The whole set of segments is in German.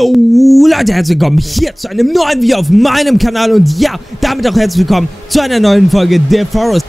Yo, Leute, herzlich willkommen hier zu einem neuen Video auf meinem Kanal und ja, damit auch herzlich willkommen zu einer neuen Folge der Forest.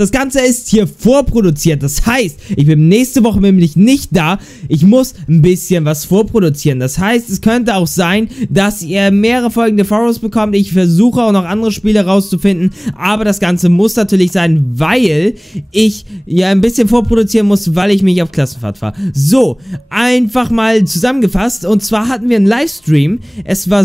Das Ganze ist hier vorproduziert. Das heißt, ich bin nächste Woche nämlich nicht da. Ich muss ein bisschen was vorproduzieren. Das heißt, es könnte auch sein, dass ihr mehrere Folgen der Forest bekommt. Ich versuche auch noch andere Spiele rauszufinden. Aber das Ganze muss natürlich sein, weil ich ja ein bisschen vorproduzieren muss, weil ich mich auf Klassenfahrt fahre. So, einfach mal zusammengefasst. Und zwar hatten wir einen Livestream. Es war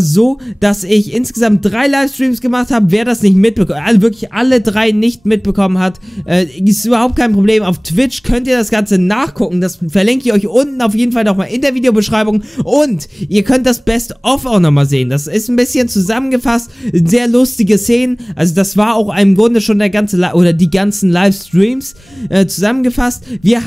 so, dass ich insgesamt drei Livestreams gemacht habe. Wer das nicht mitbekommen, also wirklich alle drei nicht mitbekommen hat, äh, ist überhaupt kein Problem. Auf Twitch könnt ihr das Ganze nachgucken. Das verlinke ich euch unten auf jeden Fall nochmal in der Videobeschreibung. Und ihr könnt das Best-of auch nochmal sehen. Das ist ein bisschen zusammengefasst. Sehr lustige Szenen. Also das war auch im Grunde schon der ganze, Li oder die ganzen Livestreams äh, zusammengefasst. Wir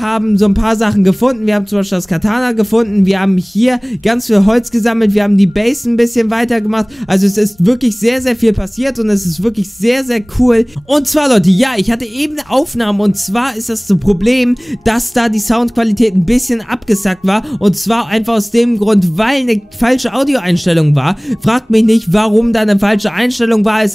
haben so ein paar Sachen gefunden. Wir haben zum Beispiel das Katana gefunden. Wir haben hier ganz viel Holz gesammelt. Wir haben die Base ein bisschen weitergemacht. Also es ist wirklich sehr, sehr viel passiert und es ist wirklich sehr, sehr cool. Und zwar, Leute, ja, ich hatte eben eine Aufnahme und zwar ist das so Problem, dass da die Soundqualität ein bisschen abgesackt war und zwar einfach aus dem Grund, weil eine falsche Audioeinstellung war. Fragt mich nicht, warum da eine falsche Einstellung war. Es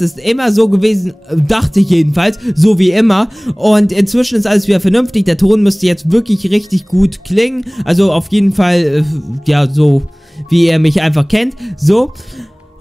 ist immer so gewesen, dachte ich jedenfalls, so wie immer. Und inzwischen ist alles wieder vernünftig. Der Ton müsste jetzt wirklich richtig gut klingen. Also auf jeden Fall, äh, ja, so wie ihr mich einfach kennt. So.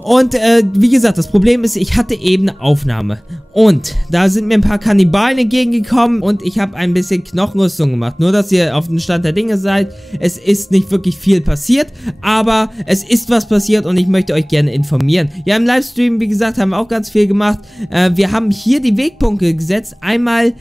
Und äh, wie gesagt, das Problem ist, ich hatte eben eine Aufnahme. Und da sind mir ein paar Kannibalen entgegengekommen und ich habe ein bisschen Knochenrüstung gemacht. Nur, dass ihr auf dem Stand der Dinge seid. Es ist nicht wirklich viel passiert, aber es ist was passiert und ich möchte euch gerne informieren. Ja, im Livestream, wie gesagt, haben wir auch ganz viel gemacht. Äh, wir haben hier die Wegpunkte gesetzt. Einmal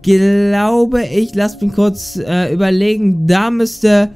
glaube ich, lasst mich kurz äh, überlegen, da müsste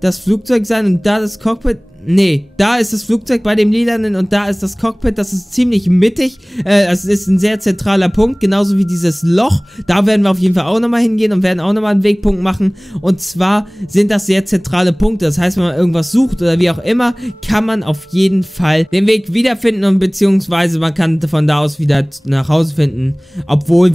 das Flugzeug sein und da das Cockpit. Nee, da ist das Flugzeug bei dem Lilanen und da ist das Cockpit. Das ist ziemlich mittig. Äh, also es ist ein sehr zentraler Punkt, genauso wie dieses Loch. Da werden wir auf jeden Fall auch nochmal hingehen und werden auch nochmal einen Wegpunkt machen. Und zwar sind das sehr zentrale Punkte. Das heißt, wenn man irgendwas sucht oder wie auch immer, kann man auf jeden Fall den Weg wiederfinden und beziehungsweise man kann von da aus wieder nach Hause finden, obwohl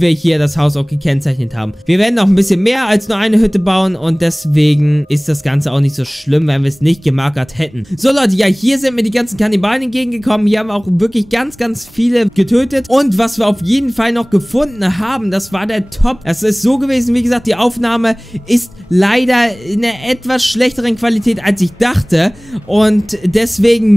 wir hier das Haus auch gekennzeichnet haben. Wir werden noch ein bisschen mehr als nur eine Hütte bauen und deswegen ist das Ganze auch nicht so schlimm, wenn wir es nicht gemarkert hätten. So Leute, ja, hier sind mir die ganzen Kannibalen entgegengekommen. Hier haben wir auch wirklich ganz, ganz viele getötet. Und was wir auf jeden Fall noch gefunden haben, das war der Top. Es ist so gewesen, wie gesagt, die Aufnahme ist leider in einer etwas schlechteren Qualität, als ich dachte. Und deswegen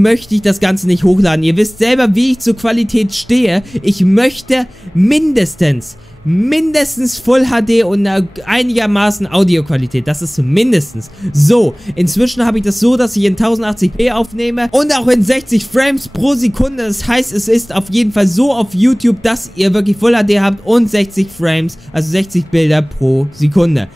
möchte ich das Ganze nicht hochladen. Ihr wisst selber, wie ich zur Qualität stehe. Ich möchte mindestens mindestens Full HD und einigermaßen Audioqualität. Das ist mindestens. So, inzwischen habe ich das so, dass ich in 1080p aufnehme und auch in 60 Frames pro Sekunde. Das heißt, es ist auf jeden Fall so auf YouTube, dass ihr wirklich Full HD habt und 60 Frames, also 60 Bilder pro Sekunde.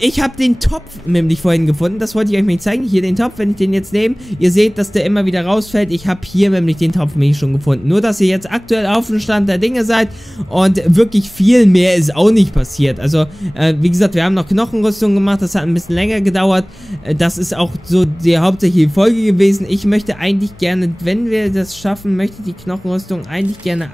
Ich habe den Topf nämlich vorhin gefunden. Das wollte ich euch mal zeigen. Hier den Topf, wenn ich den jetzt nehme. Ihr seht, dass der immer wieder rausfällt. Ich habe hier nämlich den Topf nämlich schon gefunden. Nur, dass ihr jetzt aktuell auf dem Stand der Dinge seid. Und wirklich viel mehr ist auch nicht passiert. Also, äh, wie gesagt, wir haben noch Knochenrüstung gemacht. Das hat ein bisschen länger gedauert. Äh, das ist auch so die hauptsächliche Folge gewesen. Ich möchte eigentlich gerne, wenn wir das schaffen, möchte die Knochenrüstung eigentlich gerne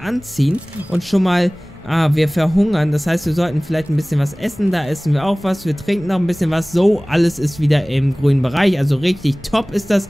anziehen. Und schon mal Ah, wir verhungern. Das heißt, wir sollten vielleicht ein bisschen was essen. Da essen wir auch was. Wir trinken noch ein bisschen was. So, alles ist wieder im grünen Bereich. Also richtig top ist das.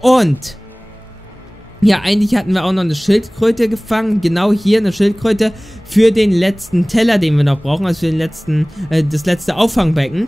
Und... Ja, eigentlich hatten wir auch noch eine Schildkröte gefangen. Genau hier eine Schildkröte für den letzten Teller, den wir noch brauchen. Also für den letzten, äh, das letzte Auffangbecken.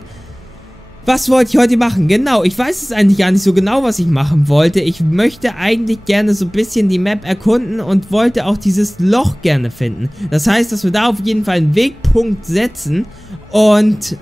Was wollte ich heute machen? Genau, ich weiß es eigentlich gar nicht so genau, was ich machen wollte. Ich möchte eigentlich gerne so ein bisschen die Map erkunden und wollte auch dieses Loch gerne finden. Das heißt, dass wir da auf jeden Fall einen Wegpunkt setzen und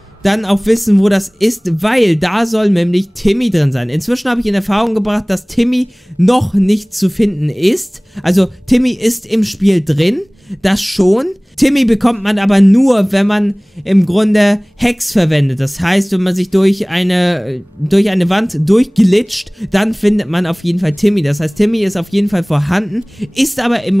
dann auch wissen, wo das ist, weil da soll nämlich Timmy drin sein. Inzwischen habe ich in Erfahrung gebracht, dass Timmy noch nicht zu finden ist. Also Timmy ist im Spiel drin, das schon. Timmy bekommt man aber nur, wenn man im Grunde Hex verwendet. Das heißt, wenn man sich durch eine, durch eine Wand durchglitscht, dann findet man auf jeden Fall Timmy. Das heißt, Timmy ist auf jeden Fall vorhanden, ist aber im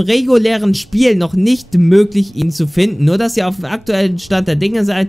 regulären Spiel noch nicht möglich, ihn zu finden. Nur, dass ihr auf dem aktuellen Stand der Dinge seid,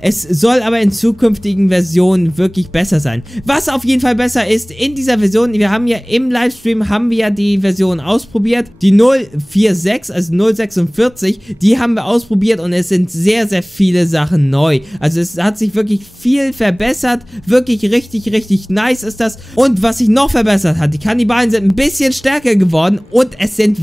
Es soll aber in zukünftigen Versionen wirklich besser sein. Was auf jeden Fall besser ist, in dieser Version, wir haben ja im Livestream, haben wir ja die Version ausprobiert. Die 046, also 046, die haben wir ausprobiert und es sind sehr, sehr viele Sachen neu. Also es hat sich wirklich viel verbessert. Wirklich richtig, richtig nice ist das. Und was sich noch verbessert hat, die Kannibalen sind ein bisschen stärker geworden und es sind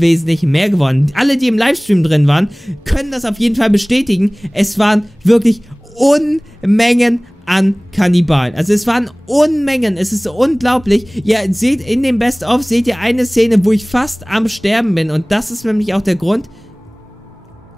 wesentlich mehr geworden. Alle, die im Livestream drin waren, können das auf jeden Fall bestätigen. Es waren wirklich Unmengen an Kannibalen. Also es waren Unmengen, es ist unglaublich. Ihr seht in dem Best-of, seht ihr eine Szene, wo ich fast am Sterben bin und das ist nämlich auch der Grund,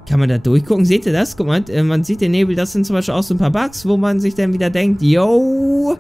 kann man da durchgucken? Seht ihr das? Guck mal, äh, man sieht den Nebel. Das sind zum Beispiel auch so ein paar Bugs, wo man sich dann wieder denkt, yo,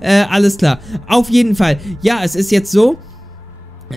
äh, alles klar. Auf jeden Fall. Ja, es ist jetzt so,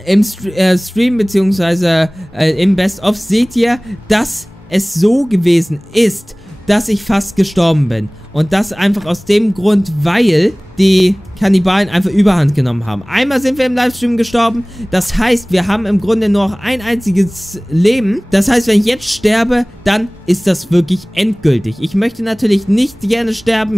im St äh, Stream beziehungsweise äh, im Best-of seht ihr, dass es so gewesen ist, dass ich fast gestorben bin. Und das einfach aus dem Grund, weil die Kannibalen einfach überhand genommen haben. Einmal sind wir im Livestream gestorben. Das heißt, wir haben im Grunde nur noch ein einziges Leben. Das heißt, wenn ich jetzt sterbe, dann ist das wirklich endgültig. Ich möchte natürlich nicht gerne sterben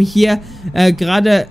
hier. Äh, gerade...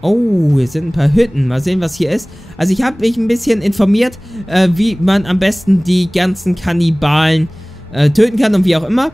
Oh, hier sind ein paar Hütten. Mal sehen, was hier ist. Also ich habe mich ein bisschen informiert, äh, wie man am besten die ganzen Kannibalen äh, töten kann und wie auch immer.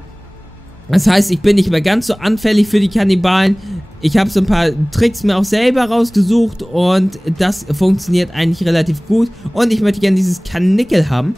Das heißt, ich bin nicht mehr ganz so anfällig für die Kannibalen. Ich habe so ein paar Tricks mir auch selber rausgesucht und das funktioniert eigentlich relativ gut. Und ich möchte gerne dieses Kanickel haben.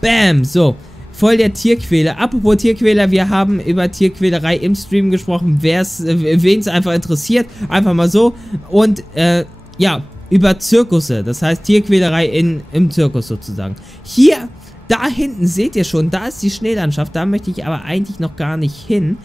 Bam, so. Voll der Tierquäler. Apropos Tierquäler, wir haben über Tierquälerei im Stream gesprochen. Wen es einfach interessiert, einfach mal so. Und, äh, ja, über Zirkusse. Das heißt Tierquälerei in, im Zirkus sozusagen. Hier da hinten seht ihr schon, da ist die Schneelandschaft. Da möchte ich aber eigentlich noch gar nicht hin.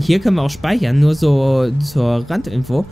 Hier können wir auch speichern, nur so zur Randinfo.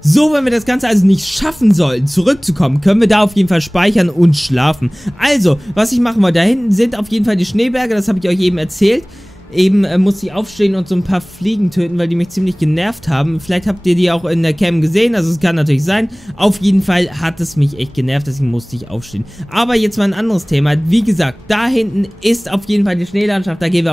So, wenn wir das Ganze also nicht schaffen sollten, zurückzukommen, können wir da auf jeden Fall speichern und schlafen. Also, was ich machen wollte, da hinten sind auf jeden Fall die Schneeberge, das habe ich euch eben erzählt. Eben äh, muss ich aufstehen und so ein paar Fliegen töten, weil die mich ziemlich genervt haben. Vielleicht habt ihr die auch in der Cam gesehen, also es kann natürlich sein. Auf jeden Fall hat es mich echt genervt, deswegen musste ich aufstehen. Aber jetzt mal ein anderes Thema. Wie gesagt, da hinten ist auf jeden Fall die Schneelandschaft, da gehen wir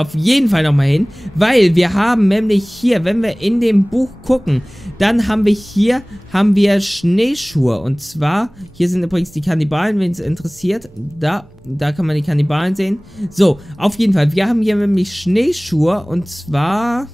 auf jeden Fall nochmal hin, weil wir haben nämlich hier, wenn wir in dem Buch gucken, dann haben wir hier, haben wir Schneeschuhe und zwar, hier sind übrigens die Kannibalen, wenn es interessiert, da da kann man die Kannibalen sehen. So, auf jeden Fall. Wir haben hier nämlich Schneeschuhe. Und zwar...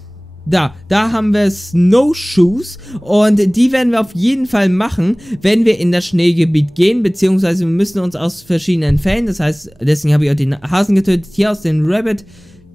Da, da haben wir Snowshoes und die werden wir auf jeden Fall machen, wenn wir in das Schneegebiet gehen, beziehungsweise wir müssen uns aus verschiedenen Fällen, das heißt, deswegen habe ich auch den Hasen getötet, hier aus den Rabbit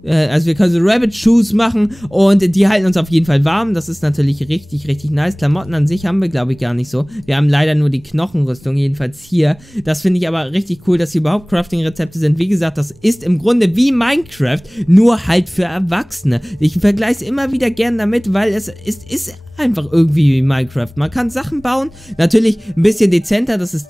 also wir können so Rabbit Shoes machen und die halten uns auf jeden Fall warm. Das ist natürlich richtig, richtig nice. Klamotten an sich haben wir, glaube ich, gar nicht so. Wir haben leider nur die Knochenrüstung, jedenfalls hier. Das finde ich aber richtig cool, dass hier überhaupt Crafting-Rezepte sind. Wie gesagt, das ist im Grunde wie Minecraft, nur halt für Erwachsene. Ich vergleiche es immer wieder gern damit, weil es ist, ist einfach irgendwie wie Minecraft. Man kann Sachen bauen, natürlich ein bisschen dezenter, das ist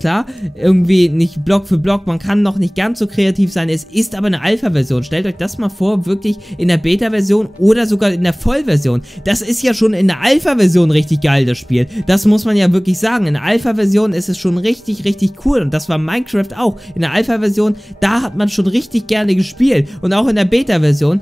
klar. Irgendwie nicht Block für Block, man kann noch nicht ganz so kreativ sein. Es ist aber eine Alpha-Version. Stellt euch das mal vor, wirklich in der Beta-Version oder sogar in der Vollversion. Das ist ja schon in der Alpha-Version richtig geil, das Spiel. Das muss man ja wirklich sagen. In der Alpha-Version ist es schon richtig, richtig cool. Und das war Minecraft auch. In der Alpha-Version, da hat man schon richtig gerne gespielt. Und auch in der Beta-Version.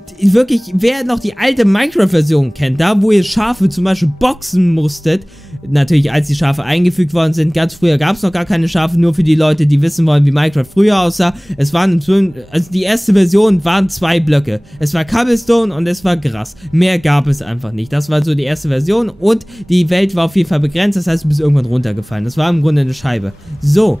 Wirklich, wer noch die alte Minecraft-Version kennt, da wo ihr Schafe zum Beispiel boxen musstet. Natürlich, als die Schafe eingefügt worden sind. Ganz früher gab es noch gar keine Schafe, nur für die Leute, die wissen wollen, wie Minecraft früher aussah. Es waren, also die erste Version waren zwei Blöcke. Es war Cobblestone und es war Gras. Mehr gab es einfach nicht. Das war so die erste Version und die Welt war auf jeden Fall begrenzt. Das heißt, du bist irgendwann runtergefallen. Das war im Grunde eine Scheibe. So.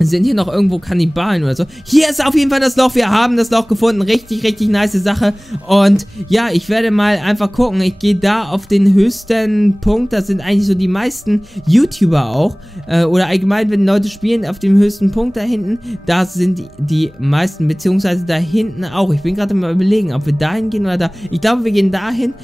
Sind hier noch irgendwo Kannibalen oder so? Hier ist auf jeden Fall das Loch. Wir haben das Loch gefunden. Richtig, richtig nice Sache. Und ja, ich werde mal einfach gucken. Ich gehe da auf den höchsten Punkt. Das sind eigentlich so die meisten YouTuber auch. Äh, oder allgemein, wenn Leute spielen, auf dem höchsten Punkt da hinten. Da sind die, die meisten. Beziehungsweise da hinten auch. Ich bin gerade mal überlegen, ob wir da hingehen oder da. Ich glaube, wir gehen dahin.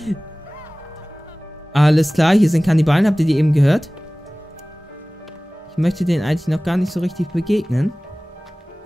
Alles klar, hier sind Kannibalen. Habt ihr die eben gehört? Ich möchte den eigentlich noch gar nicht so richtig begegnen.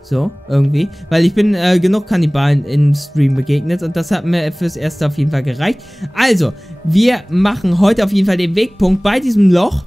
So, irgendwie. Weil ich bin äh, genug Kannibalen im Stream begegnet und das hat mir fürs Erste auf jeden Fall gereicht. Also, wir machen heute auf jeden Fall den Wegpunkt bei diesem Loch.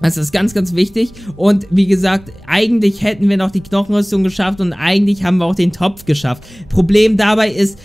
Das ist ganz, ganz wichtig. Und wie gesagt, eigentlich hätten wir noch die Knochenrüstung geschafft und eigentlich haben wir auch den Topf geschafft. Problem dabei ist,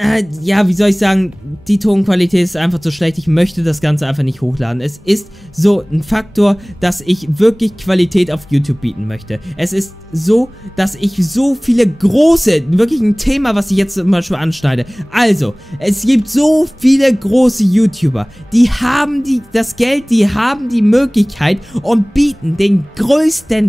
äh, ja, wie soll ich sagen, die Tonqualität ist einfach so schlecht. Ich möchte das Ganze einfach nicht hochladen. Es ist so ein Faktor, dass ich wirklich Qualität auf YouTube bieten möchte. Es ist so, dass ich so viele große, wirklich ein Thema, was ich jetzt zum Beispiel anschneide. Also, es gibt so viele große YouTuber, die haben die, das Geld, die haben die Möglichkeit und bieten den größten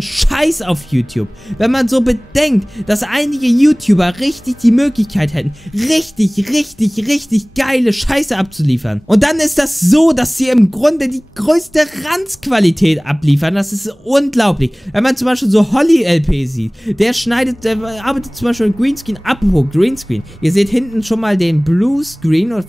Scheiß auf YouTube. Wenn man so bedenkt, dass einige YouTuber richtig die Möglichkeit hätten, richtig, richtig, richtig geile Scheiße abzuliefern. Und dann ist das so, dass sie im Grunde die größte Ranzqualität abliefern. Das ist unglaublich. Wenn man zum Beispiel so Holly LP sieht, der schneidet, der arbeitet zum Beispiel mit Greenscreen. Apropos Greenscreen. Ihr seht hinten schon mal den Blue Screen und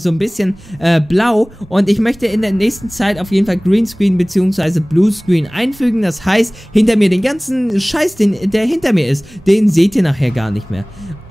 so ein bisschen äh, blau. Und ich möchte in der nächsten Zeit auf jeden Fall Greenscreen bzw. Bluescreen einfügen. Das heißt, hinter mir den ganzen Scheiß, den, der hinter mir ist, den seht ihr nachher gar nicht mehr.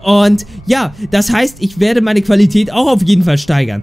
Und ja, das heißt, ich werde meine Qualität auch auf jeden Fall steigern.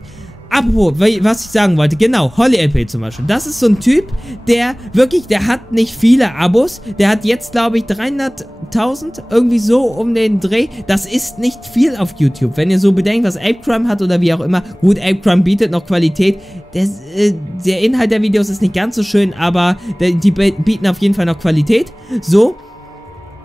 Apropos, was ich sagen wollte, genau, Holly LP zum Beispiel. Das ist so ein Typ, der wirklich, der hat nicht viele Abos. Der hat jetzt, glaube ich, 300.000, irgendwie so um den Dreh. Das ist nicht viel auf YouTube. Wenn ihr so bedenkt, was Apecrime hat oder wie auch immer. Gut, Apecrime bietet noch Qualität. Der, äh, der Inhalt der Videos ist nicht ganz so schön, aber die bieten auf jeden Fall noch Qualität. So.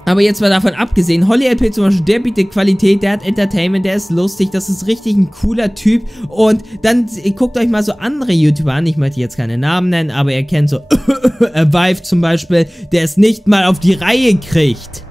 Aber jetzt mal davon abgesehen, Holly LP zum Beispiel, der bietet Qualität, der hat Entertainment, der ist lustig, das ist richtig ein cooler Typ. Und dann guckt euch mal so andere YouTuber an, ich möchte jetzt keine Namen nennen, aber ihr kennt so Vive zum Beispiel, der es nicht mal auf die Reihe kriegt,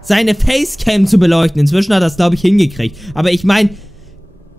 seine Facecam zu beleuchten. Inzwischen hat er das, glaube ich, hingekriegt. Aber ich meine,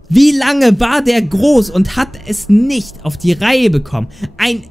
wie lange war der groß und hat es nicht auf die Reihe bekommen? Ein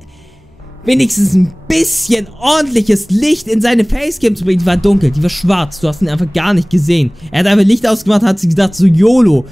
wenigstens ein bisschen ordentliches Licht in seine Facecam zu bringen. Die war dunkel, die war schwarz, du hast ihn einfach gar nicht gesehen. Er hat einfach Licht ausgemacht, hat sich gedacht, so YOLO,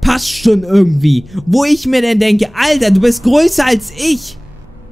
passt schon irgendwie. Wo ich mir denn denke, Alter, du bist größer als ich.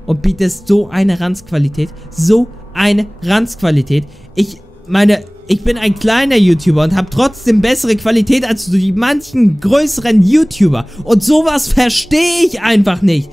Und bietest so eine Ranzqualität, so eine Ranzqualität. Ich meine, ich bin ein kleiner YouTuber und habe trotzdem bessere Qualität als die manchen größeren YouTuber. Und sowas verstehe ich einfach nicht.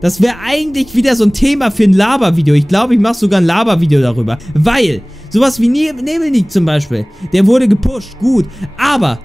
Das wäre eigentlich wieder so ein Thema für ein Laber-Video. Ich glaube, ich mache sogar ein Laber-Video darüber. Weil, sowas wie ne Nebelnik zum Beispiel, der wurde gepusht, gut. Aber,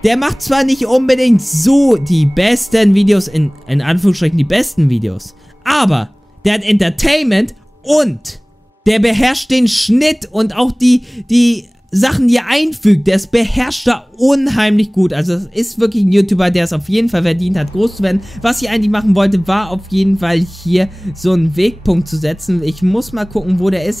der macht zwar nicht unbedingt so die besten Videos, in, in Anführungsstrichen die besten Videos. Aber, der hat Entertainment und der beherrscht den Schnitt und auch die, die Sachen, die er einfügt, der ist beherrscht da unheimlich gut. Also es ist wirklich ein YouTuber, der es auf jeden Fall verdient hat, groß zu werden. Was ich eigentlich machen wollte, war auf jeden Fall hier so einen Wegpunkt zu setzen. Ich muss mal gucken, wo der ist.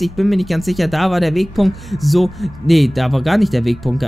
Ich bin mir nicht ganz sicher. Da war der Wegpunkt so... Nee, da war gar nicht der Wegpunkt.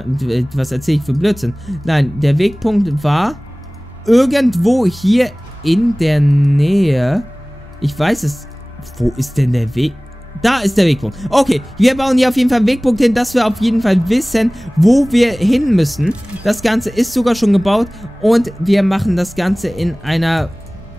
Was erzähle ich für Blödsinn? Nein, der Wegpunkt war irgendwo hier in der Nähe. Ich weiß es... Wo ist denn der Weg? Da ist der Wegpunkt. Okay, wir bauen hier auf jeden Fall einen Wegpunkt hin, dass wir auf jeden Fall wissen, wo wir hin müssen. Das Ganze ist sogar schon gebaut und wir machen das Ganze in einer,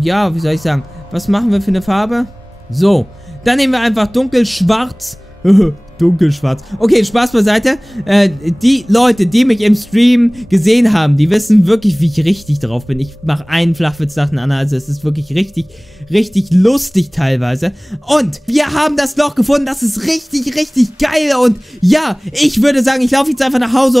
ja, wie soll ich sagen, was machen wir für eine Farbe? So, dann nehmen wir einfach dunkelschwarz. Dunkelschwarz. Okay, Spaß beiseite. Äh, die Leute, die mich im Stream gesehen haben, die wissen wirklich, wie ich richtig drauf bin. Ich mache einen Flachwitz nach dem anderen. Also es ist wirklich richtig, richtig lustig teilweise. Und wir haben das Loch gefunden. Das ist richtig, richtig geil. Und ja, ich würde sagen, ich laufe jetzt einfach nach Hause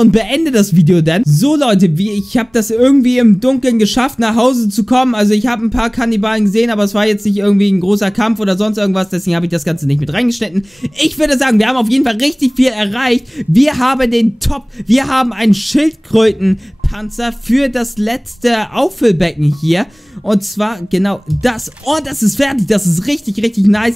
und beende das Video dann. So Leute, wie ich habe das irgendwie im Dunkeln geschafft, nach Hause zu kommen. Also ich habe ein paar Kannibalen gesehen, aber es war jetzt nicht irgendwie ein großer Kampf oder sonst irgendwas. Deswegen habe ich das Ganze nicht mit reingeschnitten. Ich würde sagen, wir haben auf jeden Fall richtig viel erreicht. Wir haben den Top. Wir haben einen Schildkröten Panzer für das letzte Auffüllbecken hier. Und zwar genau das. Und das ist fertig. Das ist richtig, richtig nice.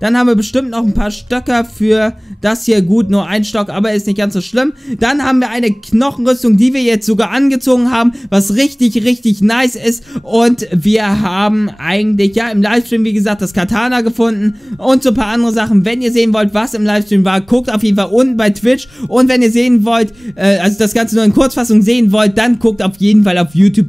Dann haben wir bestimmt noch ein paar Stöcker für das hier. Gut, nur ein Stock, aber ist nicht ganz so schlimm. Dann haben wir eine Knochenrüstung, die wir jetzt sogar angezogen haben, was richtig, richtig nice ist. Und wir haben eigentlich, ja, im Livestream, wie gesagt, das Katana gefunden und so ein paar andere Sachen. Wenn ihr sehen wollt, was im Livestream war, guckt auf jeden Fall unten bei Twitch. Und wenn ihr sehen wollt, äh, also das Ganze nur in Kurzfassung sehen wollt, dann guckt auf jeden Fall auf YouTube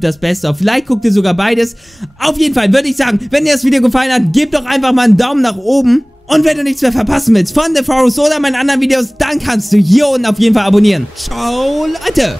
das Beste. Vielleicht guckt ihr sogar beides. Auf jeden Fall würde ich sagen, wenn dir das Video gefallen hat, gebt doch einfach mal einen Daumen nach oben. Und wenn du nichts mehr verpassen willst von The Forest oder meinen anderen Videos, dann kannst du hier unten auf jeden Fall abonnieren. Ciao, Leute!